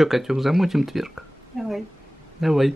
Че, Катюк, замутим тверк? Давай. Давай.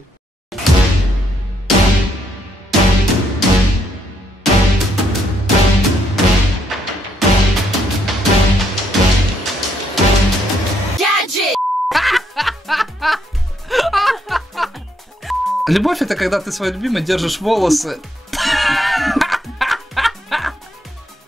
Любовь это когда ты свой любимый держишь волосы.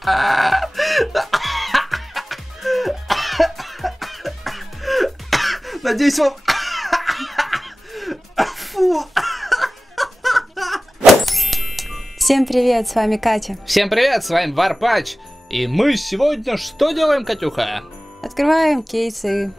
Надеюсь, вам... Фу. Всем привет, с вами Катя. Всем привет, с вами Варпач. И мы сегодня что делаем, Катюха? Открываем кейсы.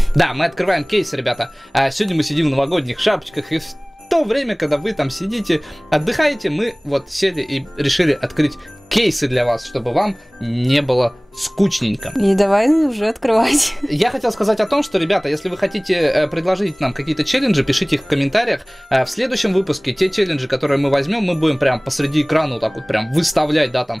Да, мы открываем кейсы, ребята. А сегодня мы сидим в новогодних шапочках и в то время, когда вы там сидите, отдыхаете, мы вот сели и решили открыть кейсы для вас, чтобы вам не было скучненько. И давай уже открывать. Я хотел сказать о том, что, ребята, если вы хотите э, предложить нам какие-то челленджи, пишите их в комментариях. Э, в следующем выпуске те челленджи, которые мы возьмем, мы будем прям посреди экрана вот так вот прям выставлять, да, там,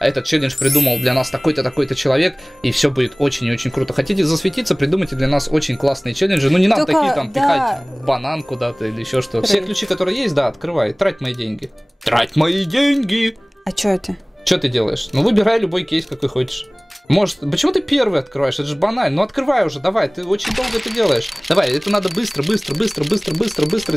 этот челлендж придумал для нас такой-то, такой-то человек, и все будет очень и очень круто. Хотите засветиться, придумайте для нас очень классные челленджи. Ну, не надо Только, такие там да. пихать банан куда-то или еще что. Все ключи, которые есть, да, открывай. Трать мои деньги. Трать мои деньги! А что это? Что ты делаешь? Ну, выбирай любой кейс, какой хочешь. Может, почему ты первый открываешь? Это же банально. Ну, открывай уже, давай, ты очень долго это делаешь. Давай, это надо быстро, быстро, быстро, быстро, быстро, быстро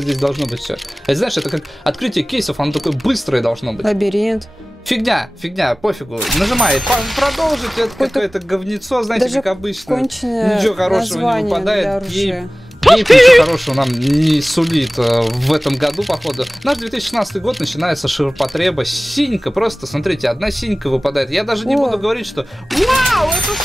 здесь должно быть все. Это знаешь, это как открытие кейсов, оно такое быстрое должно быть. Лабиринт. Фигня, фигня, пофигу. Нажимай, продолжить, это Какое-то говнецо, знаете, как обычно. Ничего хорошего не выпадает. для оружия. Ей ничего хорошего нам не сулит э, в этом году, походу. Наш 2016 год начинается ширпотреба. Синька, просто, смотрите, одна синька выпадает. Я даже не О. буду говорить, что «Вау, это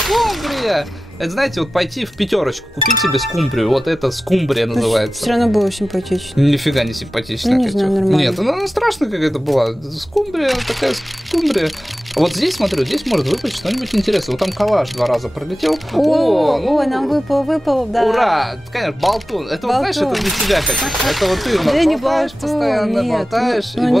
скумбрия!» Это, знаете, вот пойти в пятерочку, купить себе скумбрию. Вот это скумбрия Все называется. равно было симпатично. Нифига не симпатично. Ну, не знаю, нормально. Нет, она, она страшная какая-то была. Скумбрия, такая скумбрия. Вот здесь, смотрю, здесь может выпасть что-нибудь интересное. Вот там калаш два раза пролетел. О, ну, о, нам выпал, выпал, да. Ура! Конечно, болтун. Это вот, знаешь, это Болтун. для тебя, Катя. Это вот ты у нас Да не болтаешь болтун, постоянно, нет, болтаешь, ну, и ну, вот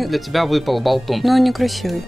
не- для тебя выпал болтун. Но он некрасивый.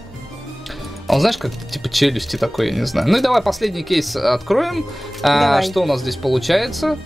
Он знаешь, как типа челюсти такой, я не знаю. Ну и давай последний кейс откроем. А, Давай. что у нас здесь получается?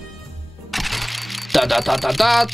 Та-да-та-та-та,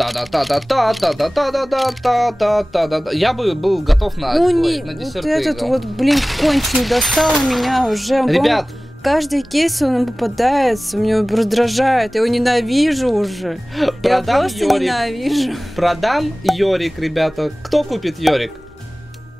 та-та-та-та-та-та. Та-да-та-да-та-та-да-та-да-та-та-та-та. Я бы был готов на, ну не, вот этот вот, блин, конченый достал меня уже. Ребят, Каждый кейс он попадается, меня раздражает, я его ненавижу уже. я продам просто Йорик. ненавижу. Продам Йорик, ребята. Кто купит Йорик?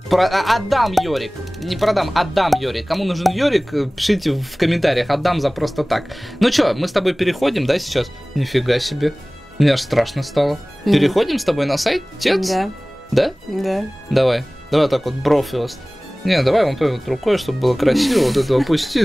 Про- отдам Йорик. Не продам, отдам Йорик. Кому нужен Йорик, пишите в комментариях. Отдам за просто так. Ну что, мы с тобой переходим, да, сейчас? Нифига себе. Мне аж страшно стало. Мгм. Переходим с тобой на сайт Тец? Да, Да? да. Давай. Давай так вот, брофиост. Не, давай вон той вот рукой, чтобы было красиво. Вот это опусти.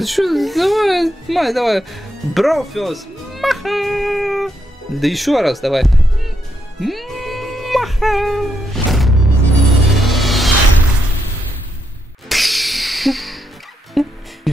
Давай, май, давай. Брофиос. Маха. Да еще раз, давай. Маха.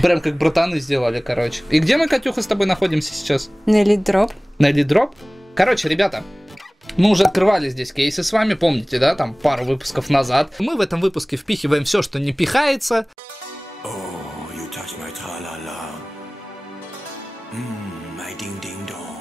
Прям как братаны сделали, короче. И где мы, Катюха, с тобой находимся сейчас? Нелли дроп. на дроп. Короче, ребята, мы уже открывали здесь кейсы с вами, помните, да, там пару выпусков назад. Мы в этом выпуске впихиваем все, что не пихается. Oh, you touch my tra-la-la. Mmm, my ding-ding-dong.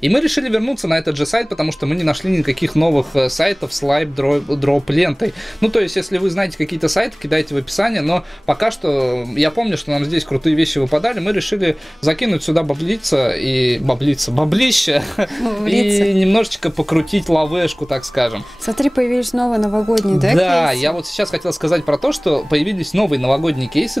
И мы решили вернуться на этот же сайт, потому что мы не нашли никаких новых э, сайтов с live drop лентой. Ну, то есть, если вы знаете какие-то сайты, кидайте в описание, но пока что, я помню, что нам здесь крутые вещи выпадали, мы решили закинуть сюда баблица и... Баблица, баблище, и немножечко покрутить лавешку, так скажем. Смотри, появились новые новогодние, да? Да, кейсы? я вот сейчас хотел сказать про то, что появились новые новогодние кейсы,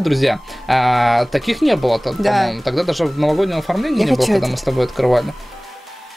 друзья. А, таких не было, Да. по-моему. Тогда даже в новогоднем оформлении Я не было, когда этот. мы с тобой открывали.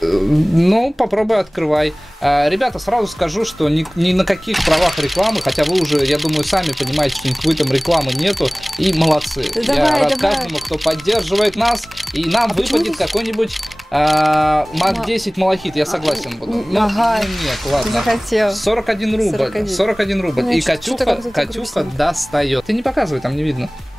Э, Ну, попробуй открывай. А, ребята, сразу скажу, что ни, ни на каких правах рекламы, хотя вы уже, я думаю, сами понимаете, что никакой там рекламы нету, и молодцы. Да я давай, рад давай. каждому, кто поддерживает нас, и нам А выпадет какой-нибудь а, Ма- МАК-10 Малахит, я согласен буду. Ну, ага. ну, нет, ладно. захотел. 41 рубль. 41, 41. рубль. Ну, и Катюха, Катюха достает. Ты не показывай, там не видно.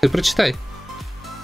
Ты прочитай.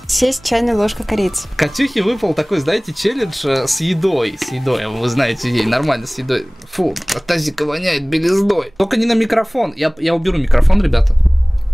Сесть чайная ложка корицы. Катюхе выпал такой, знаете, челлендж э, с едой. С едой, вы знаете, ей нормально с едой. Фу, от тазика воняет белиздой. Только не на микрофон. Я, я уберу микрофон, ребята.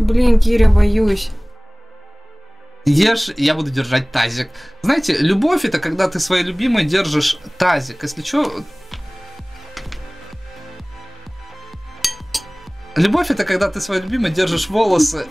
Блин, Киря, боюсь. Ешь, я буду держать тазик. Знаете, любовь это когда ты своей любимой держишь тазик. Если что... Любовь это когда ты своей любимой держишь волосы.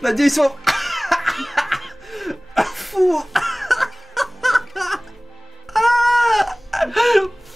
Надеюсь, вам... Фу.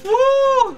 Фу!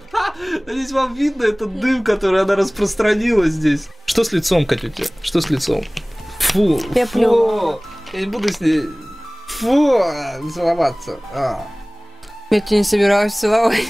Надеюсь, вам видно этот дым, который она распространила здесь. Что с лицом, Катютя? Что с лицом? Фу, Я фу. плюну. Я не буду с ней... Фу, целоваться. А. Я тебя не собираюсь целовать.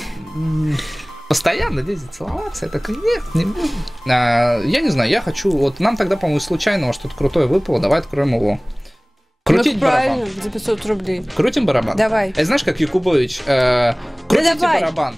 Постоянно Дейзи целоваться, я такой, нет, не буду. А, я не знаю, я хочу, вот нам тогда, по-моему, случайного что-то крутое выпало, давай откроем его. Крутить ну, барабан. за 500 рублей. Крутим барабан? Давай. А знаешь, как Якубович? э, крутите давай. барабан.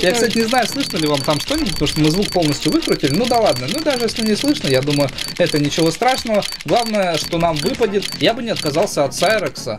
Я, кстати, не знаю, слышно ли вам там что-нибудь, потому что мы звук полностью выкрутили. Ну да ладно, ну даже если не слышно, я думаю, это ничего страшного. Главное, что нам выпадет. Я бы не отказался от Сайрекса.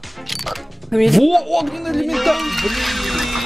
Хамелеон. Во, огненный элементаль!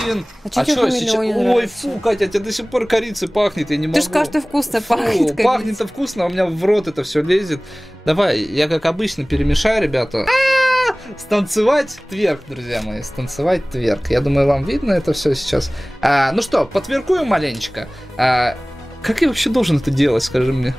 Блин! А чё хамелеон не Ой, фу, Катя, тебе до сих пор корицей пахнет, я не могу. Ты же что вкусно Фу, пахнет. как пахнет-то вкусно, а у меня в рот это все лезет. Давай, я как обычно перемешаю, ребята. А, Станцевать тверк, друзья мои, станцевать тверк. Я думаю, вам видно это все сейчас. А, ну что, потверкую маленечко. А, как я вообще должен это делать, скажи мне?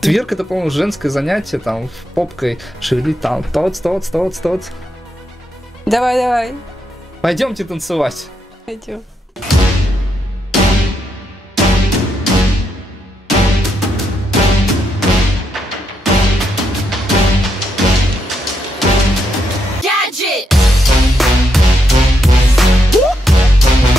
Тверк это, по-моему, женское занятие, там, попкой шевелить, там, тоц, тоц, тоц, тоц. Давай, давай. Пойдемте танцевать. Пойдем.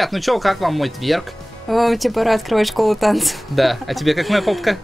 Ребят, ну чё, как вам мой тверк? Вам тебе пора открывать школу танцев. Да, а тебе как моя попка?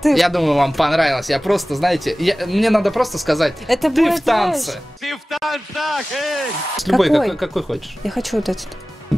Ты- Я думаю, вам понравилось. Я просто, знаете, я- мне надо просто сказать, Это ты будет, в танце. Ты в танцах, эй! С любой, Какой? какой, какой хочешь. Я хочу вот этот.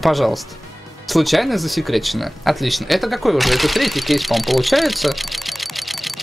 Пожалуйста. Случайно засекреченное. Отлично. Это какой уже? Это третий кейс, по-моему, получается.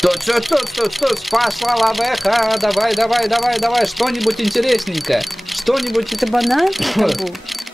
Тут, тут, тут, тут, тут, пошла лавеха. Давай, давай, давай, давай. Что-нибудь интересненькое. Что-нибудь... Это банан?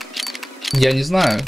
Я не знаю.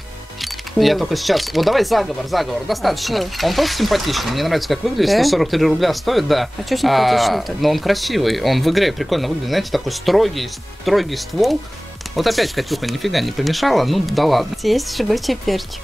Я Ну. только сейчас. Вот давай заговор, заговор. Достаточно. А он просто симпатичный. Мне нравится, как выглядит. Да? 143 рубля стоит, да. А чё симпатичный-то? но он красивый. Он в игре прикольно выглядит. Знаете, такой строгий, строгий ствол. Вот опять Катюха нифига не помешала. Ну да ладно. Есть жгучий перчик.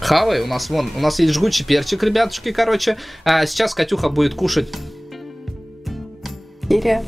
Хавай, у нас вон, у нас есть жгучий перчик, ребятушки, короче. А сейчас Катюха будет кушать. Киря.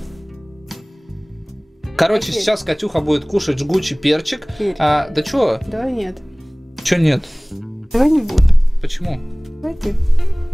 Короче, Окей. сейчас Катюха будет кушать жгучий перчик. Кирь. А, да чё? Давай нет. Чё нет? Давай не буду. Почему? Давай ты.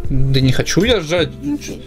Да не хочу я жать. Окей.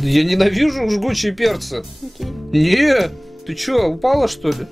Да Я ненавижу жгучие перцы. Окей. Не, ты чё, упала что ли?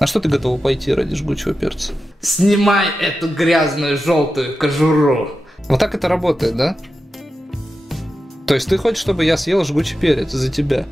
На что ты готова пойти ради жгучего перца? Снимай эту грязную желтую кожуру. Вот так это работает, да? То есть ты хочешь, чтобы я съел жгучий перец за тебя?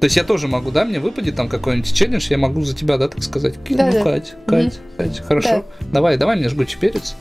То есть я тоже могу, да, мне выпадет там какой-нибудь челлендж, я могу за тебя, да, так сказать? Да, ну, да. Кать, Кать, Кать, хорошо. Давай, давай мне жгучий перец.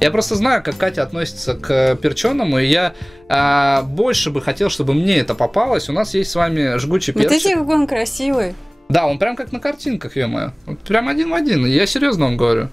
Я просто знаю, как Катя относится к перченому, и я а, больше бы хотел, чтобы мне это попалось. У нас есть с вами жгучий перчик. Смотрите, какой он красивый. Да, он прям как на картинках, ё Вот прям один в один. Я серьезно вам говорю.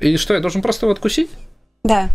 И что, я должен просто его откусить? Да.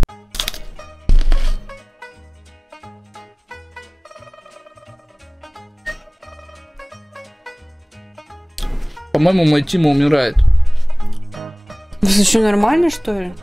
По-моему, мой Тима умирает. Вы что, нормально, что ли?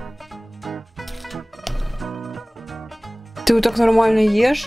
Ты вот так нормально ешь?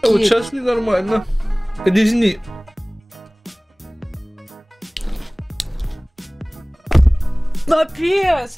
Вот Кит. сейчас ненормально. Резни. Капец!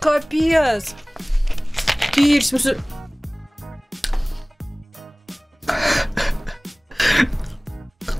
Капец! Кирь, в смысле...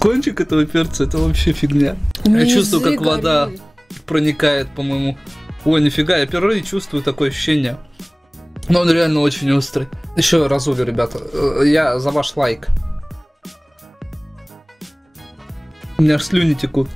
Кончик этого перца, это вообще фигня. Я чувствую, как вода горит. проникает, по-моему. Ой, нифига, я впервые чувствую такое ощущение. Но он реально очень острый. Еще разулю, ребята. Э, Я за ваш лайк. У меня аж слюни текут.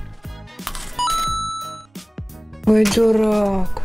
Ой, дурак.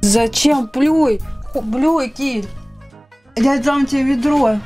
Зачем? Плюй. Плюй, Кир. Я дам тебе ведро.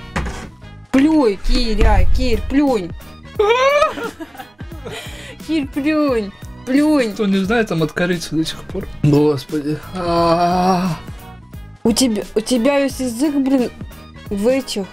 Плюй, Киря, Кир, плюнь. Кир, плюнь. Плюнь. Кто не знает, там от корицы до сих пор. Господи. А-а-а. У тебя, у тебя весь язык, блин, в этих.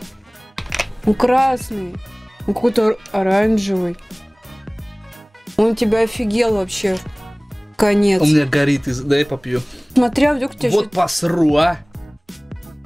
Он красный. Он какой-то ор- оранжевый. Он у тебя офигел вообще. Конец. У меня горит, из- дай попью. Смотря, вдруг тебя Вот посру, а.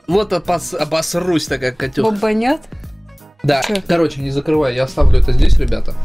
Вот опос- обосрусь такая щас котёк. Да, Чё? короче, не закрывай, я оставлю это здесь, ребята.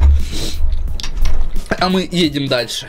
А мы едем дальше.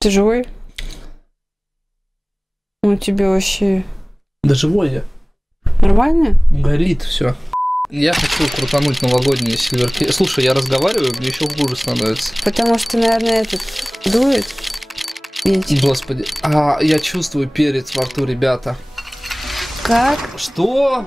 Ты живой? Он у тебя вообще Да живой я. нормально? Горит все. Я хочу крутануть новогодние сильверки. Слушай, я разговариваю, мне еще хуже становится. Потому что, наверное, этот дует. Ветер. Господи. А, я чувствую перец во рту, ребята. Как? Что?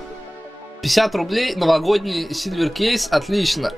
50 рублей, новогодний сильвер кейс, отлично.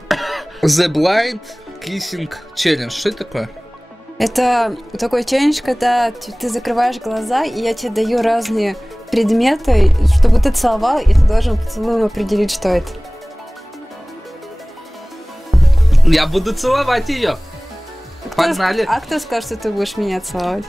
The Blind Kissing Challenge. Что это такое? Это такой челлендж, когда ты закрываешь глаза, и я тебе даю разные предметы, чтобы ты целовал, и ты должен поцелуем определить, что это. Я буду целовать ее. Кто Погнали. А кто скажет, что ты будешь меня целовать?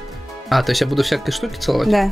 А, то есть я буду всякие штуки целовать? Да.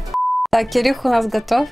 Так, Кирюх у нас готов.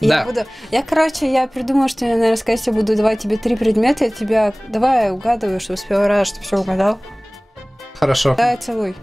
Да. Я буду. Я, короче, я придумала, что я, наверное, скорее всего, буду давать тебе три предмета. Я тебя давай угадываю, чтобы с первого раза, чтобы все угадал. Хорошо. Давай целуй.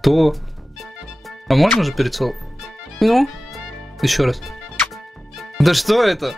Кто? А можно же перецеловать? Ну, Еще раз. Да что это?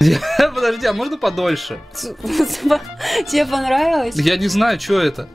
Я- Подожди, а можно подольше? ц- тебе понравилось? Я не знаю, что это.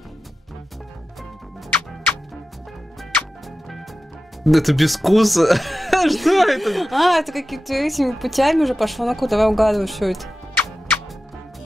Это без вкуса. Что это? А, это какие-то этими путями уже пошло. Ну-ка, давай угадывай, что это.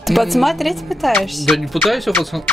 Ты подсмотреть пытаешься? Да не пытаюсь я пацан.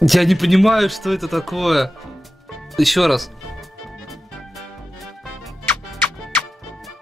Я не понимаю, что это такое. Еще раз.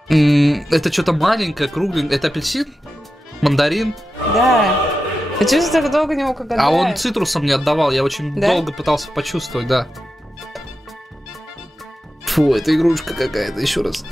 Это что-то маленькое, кругленькое. Это апельсин? Мандарин? Да. А что ты так долго не мог угадать? А он цитрусом не отдавал, я очень Да? долго пытался почувствовать, да. Фу, это игрушка какая-то, еще раз.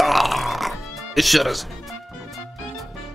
А, Еще раз.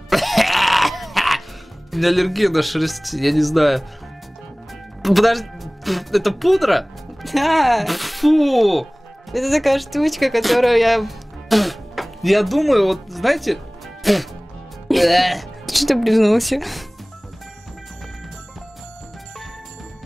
У меня аллергия на шерсть, я не знаю. Подожди, это пудра? Да. Фу! Это такая штучка, которую я... Я думаю, вот, знаете... Что ты близнулся?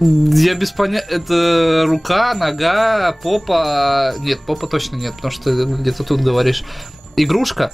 Я без понятия. Это рука, нога, попа. Нет, попа точно нет, потому что ты где-то тут говоришь. Игрушка.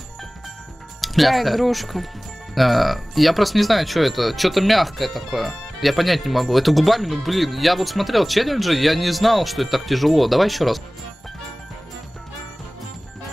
Да, Мягкая. игрушка. А, Я просто не знаю, что это. Что-то мягкое такое. Я понять не могу. Это губами, ну блин. Я вот смотрел челленджи, я не знал, что это так тяжело. Давай еще раз.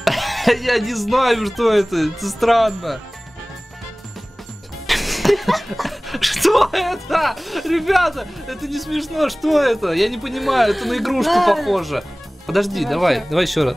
Я не знаю, что это. Это странно. Что это? Ребята, это не смешно. Что это? Я не понимаю. Это на игрушку похоже. Подожди, Давай давай, давай еще раз.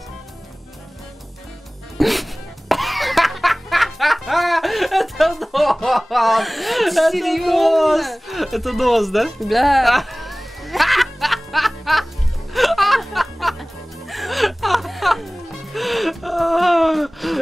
Это нос! Это Серьезно? нос! Это нос, да? Да.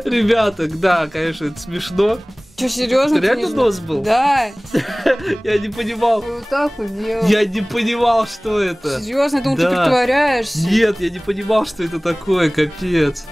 Ребята, да, конечно, это смешно. Что, серьезно? Это ты реально нос был? Да. Я не понимал. Ты вот так вот делал. Я не понимал, что это. Серьезно, я думал, ты Да. притворяешься. Нет, я не понимал, что это такое, капец.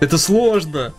Это сложно.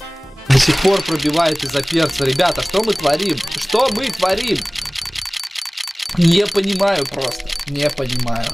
До сих пор пробивает из-за перца. Ребята, что мы творим? Что мы творим? Не понимаю просто. Не понимаю.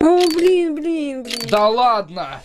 О, блин, блин, блин. Да ладно!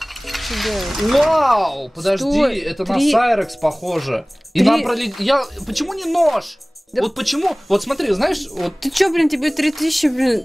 Вау! Подожди, Стой, это три- на Сайрекс похоже. И три- нам пролет... Я... Почему не нож? Да- Вот почему? Вот смотри, знаешь, вот Ты чё, блин, тебе 3000, блин,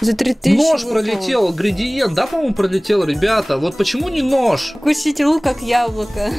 за 3000 нож выпало? пролетел, градиент, да, по-моему, пролетел, ребята? Вот почему не нож? Укусите лук, как яблоко.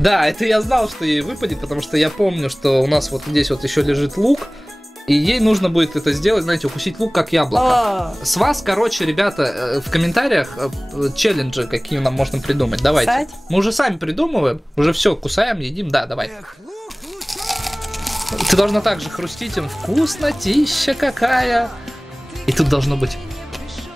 Да, это я знал, что ей выпадет, потому что я помню, что у нас вот здесь вот еще лежит лук, и ей нужно будет это сделать, знаете, укусить лук как яблоко. А, С вас, короче, ребята, э, в комментариях э, челленджи, какие нам можно придумать. Давайте. Кусать? Мы уже сами придумываем, уже все, кусаем, едим, да, давай. Ты должна также хрустить им. Вкуснотища какая. И тут должно быть...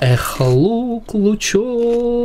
Эх, лук, лучок.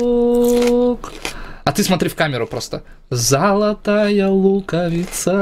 А ты смотри в камеру просто. Золотая луковица.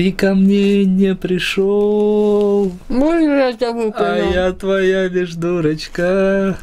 Ты ко мне не пришел. можно я тебя А я твоя лишь дурочка.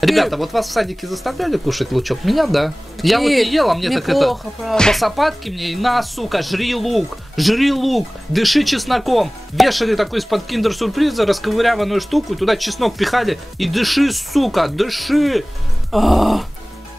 Ребята, вот вас в садике заставляли кушать лучок? Меня да. Я вот не Кир, ел, а мне так это... Правда. По сапатке мне и на, сука, жри лук, жри лук, дыши чесноком. Вешали такой из-под киндер-сюрприза расковыряванную штуку, и туда чеснок пихали. И дыши, сука, дыши. А,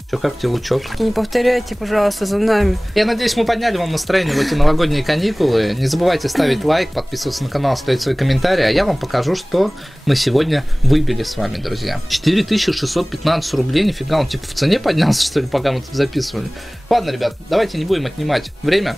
Че, как тебе лучок? Не повторяйте, пожалуйста, за нами. Я надеюсь, мы подняли вам настроение в эти новогодние каникулы. Не забывайте ставить лайк, подписываться на канал, ставить свои комментарии, а я вам покажу, что мы сегодня выбили с вами, друзья. 4615 рублей, нифига, он типа в цене поднялся, что ли, пока мы тут записывали. Ладно, ребят, давайте не будем отнимать время.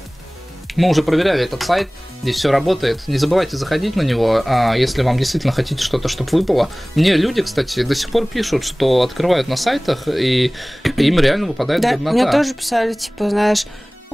Мы уже проверяли этот сайт, здесь все работает. Не забывайте заходить на него, а, если вам действительно хотите что-то, чтобы выпало. Мне люди, кстати, до сих пор пишут, что открывают на сайтах, и им реально выпадает Да, годнота. мне тоже писали, типа, знаешь,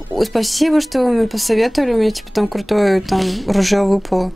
«О, спасибо, что вы мне посоветовали, у меня, типа, там крутое там ружье выпало.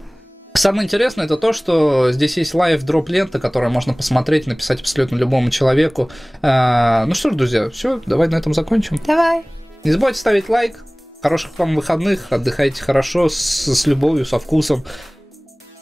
Самое интересное это то, что здесь есть live drop лента, которую можно посмотреть, написать абсолютно любому человеку. А, ну что ж, друзья, все, давай на этом закончим. Давай. Не забывайте ставить лайк. Хороших вам выходных, отдыхайте хорошо, с, с любовью, со вкусом.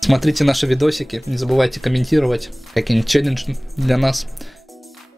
Смотрите наши видосики, не забывайте комментировать какие-нибудь челленджи для нас.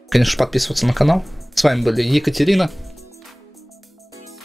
Конечно, подписываться на канал. С вами были Екатерина.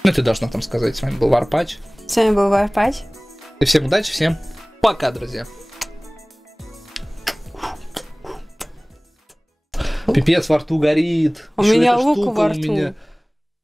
Ну, ты должна там сказать, с вами был Варпач. С вами был Варпач. И всем удачи, всем пока, друзья. Пипец во рту горит. У Ещё меня лук во у рту. меня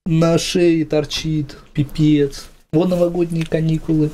на шее торчит. Пипец. Вот новогодние каникулы.